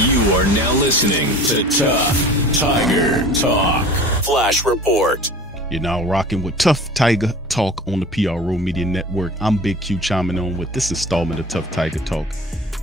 You are now listening to Tough Tiger Talk Flash Report. You're now rocking with Tough Tiger Talk on the PRO Media Network. I'm Big Q chiming on with this installment of Tough Tiger Talk.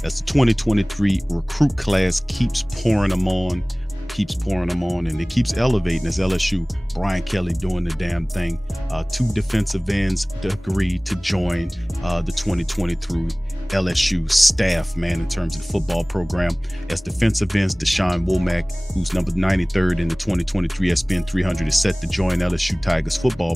As the 2023 recruit class keeps pouring them on, keeps pouring them on, and it keeps elevating as LSU. Brian Kelly doing the damn thing. Uh, two defensive ends agreed to join uh, the 2023 LSU staff, man, in terms of the football program. As defensive ends, Da'Shawn Womack, who's number 93rd in the 2023 ESPN 300, is set to join LSU Tigers football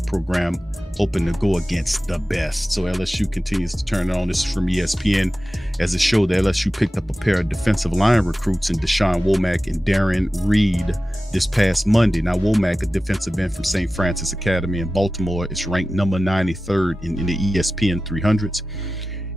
program, hoping to go against the best. So LSU continues to turn it on. This is from ESPN. As it showed, LSU picked up a pair of defensive line recruits in Da'Shawn Womack and Darron Reed this past Monday. Now, Womack, a defensive end from St. Francis Academy in Baltimore, is ranked number 93rd in, in the ESPN 300s.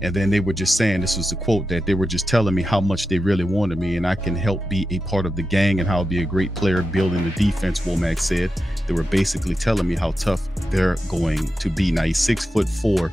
And then they were just saying, this was the quote, that they were just telling me how much they really wanted me and I can help be a part of the gang and how I'll be a great player building the defense, Womack said. They were basically telling me how tough they're going to be. Now he's six foot four,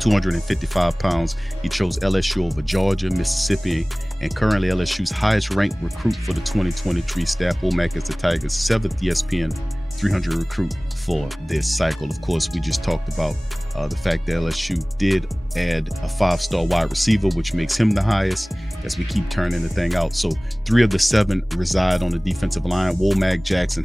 255 pounds. He chose LSU over Georgia, Mississippi, and currently LSU's highest ranked recruit for the 2023 staff. Womack is the Tigers' seventh ESPN 300 recruit for this cycle. Of course, we just talked about uh, the fact that LSU did add a five-star wide receiver, which makes him the highest as we keep turning the thing out. So three of the seven reside on the defensive line, Womack, Jaxon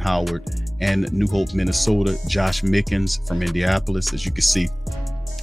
Howard, and New Hope, Minnesota. Josh Mickens from Indianapolis, as you can see,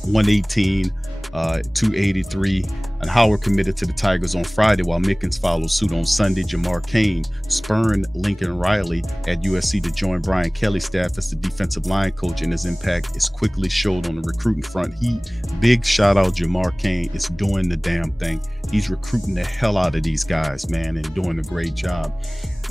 118, uh, 283. And Howard committed to the Tigers on Friday, while Mickens followed suit on Sunday. Jamar Cain spurned Lincoln Riley at USC to join Brian Kelly's staff as the defensive line coach, and his impact is quickly showed on the recruiting front. He big shout out Jamar Cain is doing the damn thing. He's recruiting the hell out of these guys, man, and doing a great job.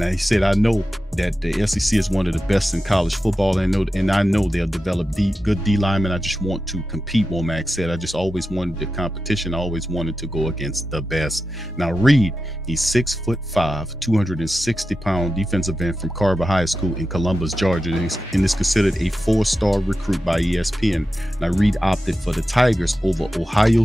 Now he said, I know that the SEC is one of the best in college football, and I know, and I know they'll develop good D linemen. I just want to compete. Womack said, I just always wanted the competition. I always wanted to go against the best. Now Reed, he's six foot five, 260 pound defensive end from Carver High School in Columbus, Georgia, and is considered a four star recruit by ESPN. Now Reed opted for the Tigers over Ohio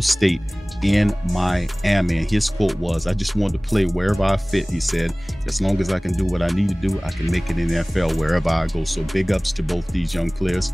State in Miami. And his quote was, I just wanted to play wherever I fit. He said, as long as I can do what I need to do, I can make it in the NFL wherever I go. So big ups to both these young players,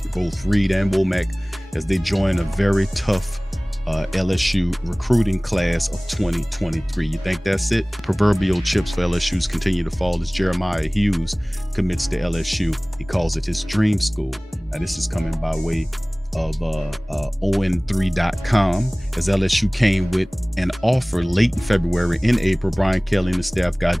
both Reed and Womack, as they join a very tough uh, LSU recruiting class of 2023. You think that's it? Proverbial chips for LSU's continue to fall as Jeremiah Hughes commits to LSU. He calls it his dream school. Now, this is coming by way of uh, uh, on3.com as LSU came with an offer late in February. In April, Brian Kelly and the staff got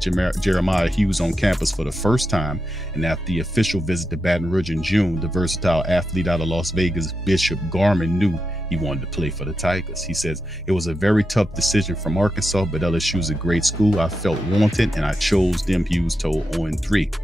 Jeremiah Hughes on campus for the first time. And after the official visit to Baton Rouge in June, the versatile athlete out of Las Vegas, Bishop Gorman, knew he wanted to play for the Tigers. He says, It was a very tough decision from Arkansas, but LSU is a great school. I felt wanted and I chose them, Hughes told on3.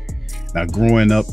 Now, growing up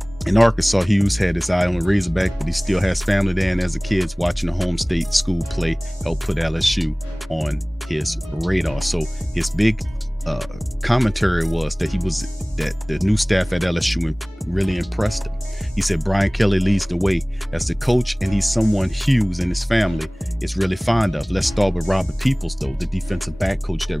in Arkansas, Hughes had his eye on the Razorback, but he still has family there. And as a kid, watching the home state school play helped put LSU on his radar. So his big uh, commentary was that he was that the new staff at LSU really impressed him. He said Brian Kelly leads the way as the coach, and he's someone Hughes and his family is really fond of. Let's start with Robert Steeples, though, the defensive back coach that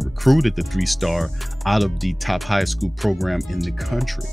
recruited the three-star out of the top high school program in the country.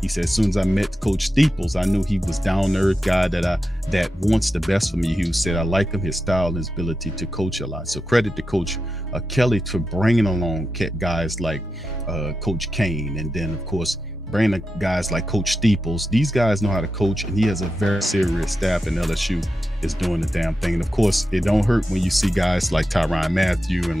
He said, as soon as I met Coach Steeples, I knew he was down earth guy that I that wants the best for me. He said, I like him, his style, and his ability to coach a lot. So credit to Coach uh, Kelly for bringing along guys like uh, Coach Cain, and then of course bringing guys like Coach Steeples. These guys know how to coach, and he has a very serious staff. And LSU is doing the damn thing. And of course, it don't hurt when you see guys like Tyrann Mathieu and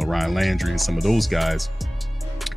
LaRon Landry and some of those guys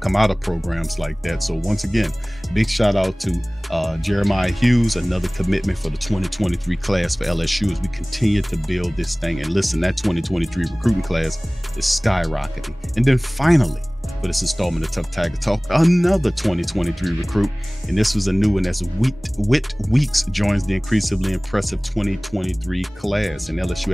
come out of programs like that. So once again, big shout out to uh, Jeremiah Hughes, another commitment for the 2023 class for LSU as we continue to build this thing. And listen, that 2023 recruiting class is skyrocketing. And then finally, for this installment of Tough Tiger Talk, another 2023 recruit. And this was a new one as Whit, Whit Weeks joins the increasingly impressive 2023 class. And LSU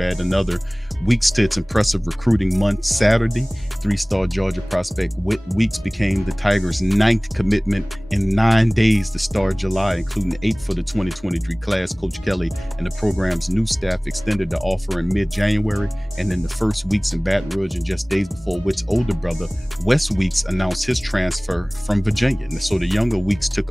added another Weeks to its impressive recruiting month Saturday. Three-star Georgia prospect Whit Weeks became the Tigers' ninth commitment in nine days to start July, including eight for the 2023 class. Coach Kelly and the program's new staff extended the offer in mid-January, and in the first weeks in Baton Rouge and just days before Whit's older brother, Wes Weeks announced his transfer from Virginia. And so the younger Weeks took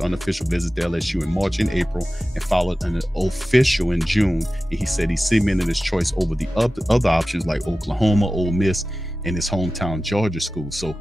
unofficial visits to LSU in March and April and followed an official in June. And he said he cemented his choice over the other options like Oklahoma, Ole Miss, and his hometown Georgia school. So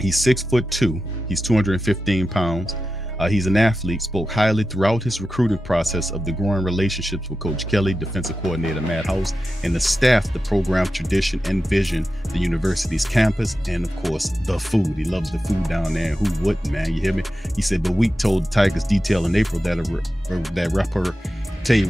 he's six foot two, he's 215 pounds. Uh, he's an athlete, spoke highly throughout his recruiting process of the growing relationships with Coach Kelly, defensive coordinator Matt House, and the staff, the program tradition and vision, the university's campus, and of course, the food. He loves the food down there. Who wouldn't, man? You hear me? He said, but we told the Tigers detail in April that a, that rapper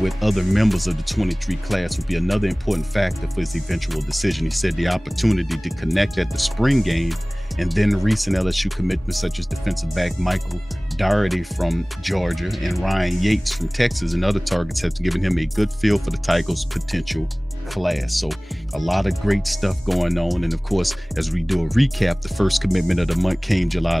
with other members of the 23 class would be another important factor for his eventual decision. He said the opportunity to connect at the spring game and then recent LSU commitments such as defensive back Michael Dougherty from Georgia and Ryan Yates from Texas and other targets have given him a good feel for the Tigers' potential class. So a lot of great stuff going on. And of course, as we do a recap, the first commitment of the month came July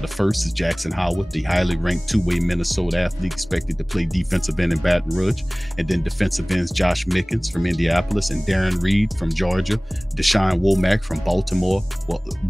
the 1st is Jaxon Howard, the highly ranked two-way Minnesota athlete expected to play defensive end in Baton Rouge. And then defensive ends Josh Mickens from Indianapolis and Darron Reed from Georgia. Da'Shawn Womack from Baltimore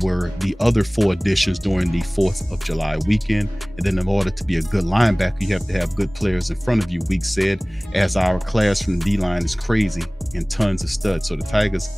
were the other four additions during the 4th of July weekend. And then in order to be a good linebacker, you have to have good players in front of you, Week said, as our class from the D-line is crazy and tons of studs. So the Tigers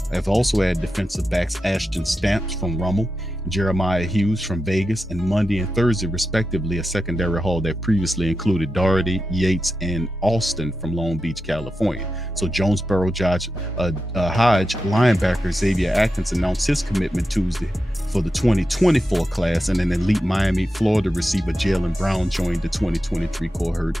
have also had defensive backs Ashton Stamps from Rummel, Jeremiah Hughes from Vegas, and Monday and Thursday, respectively, a secondary haul that previously included Dougherty, Yates, and Austin from Long Beach, California. So Jonesboro Judge uh, uh, Hodge linebacker Xavier Atkins announced his commitment Tuesday for the 2024 class, and an elite Miami, Florida receiver Jalen Brown joined the 2023 cohort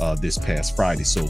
uh, this past Friday. So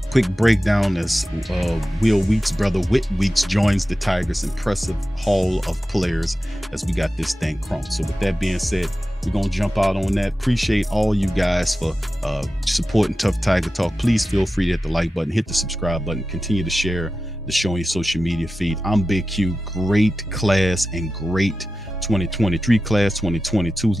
quick breakdown as uh, Will Weeks' brother Whit Weeks joins the Tigers' impressive haul of players as we got this thing crunked. So with that being said, we're gonna jump out on that. Appreciate all you guys for uh, supporting Tough Tiger Talk. Please feel free to hit the like button, hit the subscribe button, continue to share the show on your social media feed. I'm Big Q, great class and great 2023 class. 2022 is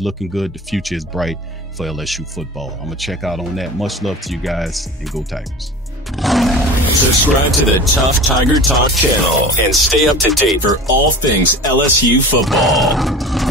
looking good. The future is bright for LSU football. I'm gonna check out on that. Much love to you guys and go Tigers. Subscribe to the Tough Tiger Talk channel and stay up to date for all things LSU football.